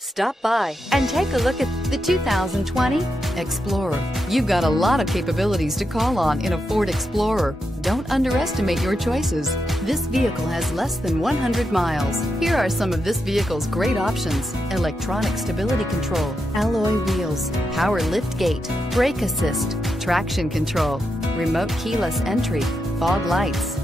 Stop by and take a look at the 2020 Explorer. You've got a lot of capabilities to call on in a Ford Explorer. Don't underestimate your choices. This vehicle has less than 100 miles. Here are some of this vehicle's great options. Electronic stability control, alloy wheels, power lift gate, brake assist, traction control, remote keyless entry, fog lights,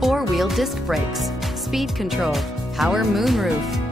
four-wheel disc brakes, speed control, power moonroof.